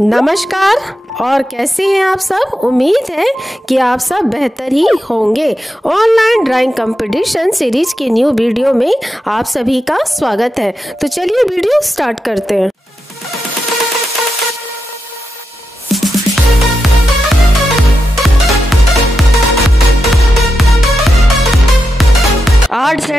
नमस्कार। और कैसे हैं आप सब? उम्मीद है कि आप सब बेहतर ही होंगे। ऑनलाइन ड्राइंग कंपटीशन सीरीज़ के न्यू वीडियो में आप सभी का स्वागत है। तो चलिए वीडियो स्टार्ट करते हैं।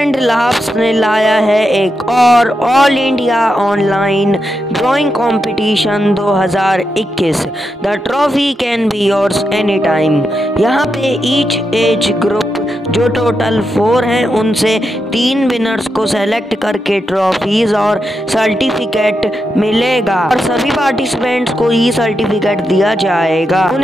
एंड लाब्स ने लाया है एक और all India online drawing competition 2021 the trophy can be yours any time यहाँ पे ईच एज ग्रुप जो टोटल फोर हैं, उनसे तीन विनर्स को सेलेक्ट करके ट्रॉफीज और सर्टिफिकेट मिलेगा। और सभी पार्टिसिपेंट्स को ही सर्टिफिकेट दिया जाएगा। उन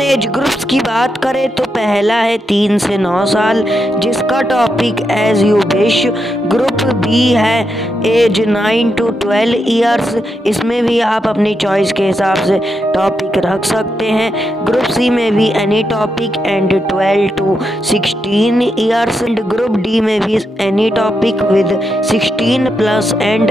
एज ग्रुप्स की बात करें तो पहला है तीन से नौ साल, जिसका topic as you wish group B है age nine to twelve years इसमें भी आप अपनी चॉइस के हिसाब से टॉपिक रख सकते हैं। ग्रुप सी में भी any topic and twelve to sixteen years and group D में भी any topic with 16 plus and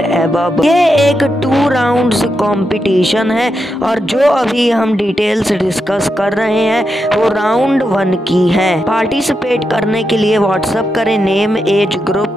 above ये एक टू राउंड्स कंपटीशन है और जो अभी हम डिटेल्स डिस्कस कर रहे हैं, वो राउंड वन की है। पार्टिसिपेट करने के लिए व्हाट्सअप करें name age group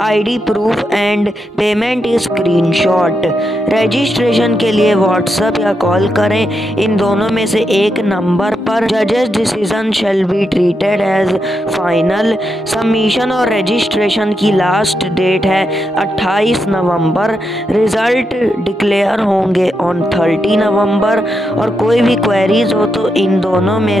ID proof and payment screenshot registration के लिए व्हाट्सएप या कॉल करें। इन दोनों में से एक नंबर पर जजेस decision shall be treated as final submission और रजिस्ट्रेशन की लास्ट डेट है 28 नवंबर. रिज़ल्ट डिक्लेयर होंगे ऑन 30 नवंबर. और कोई भी क्वेरीज हो तो इन दोनों में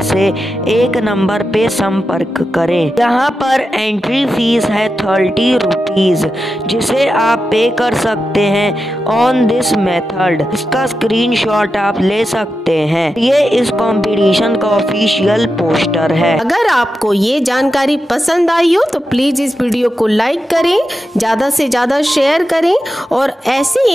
से एक नंबर पे संपर्क करें. यहाँ पर एंट्री फ़ीस है थर्टी रुपीज़ जिसे आप पे कर सकते हैं ऑन दिस मेथड इसका स्क्रीनशॉट आप ले सकते हैं. ये इस कंपटीशन का ऑफिशियल पोस्टर है। अगर आपको ये जानकारी पसंद आई हो तो प्लीज़ इस वीडियो को लाइक करें, ज़्यादा से ज़्यादा शेयर करें और ऐसी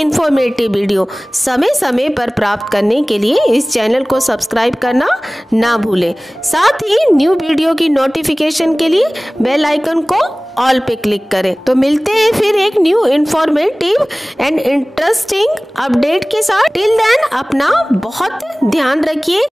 इंफॉर्मेटिव वीडियो समय समय पर प्राप्त करने के लिए इस चैनल को सब्सक्राइब करना ना भूलें। साथ ही न्यू वीडियो की नोटिफिकेशन के लिए बेल आइकन को ऑल पे क्लिक करें। तो मिलते हैं फिर एक new informative and interesting update के साथ। टिल देन अपना बहुत ध्यान रखिए।